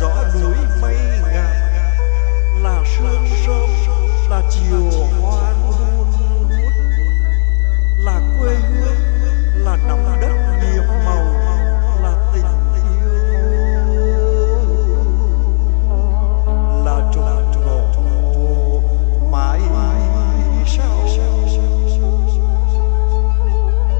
rõ núi mây ngàn là sương sớm là chiều hoang.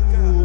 Africa. Ooh.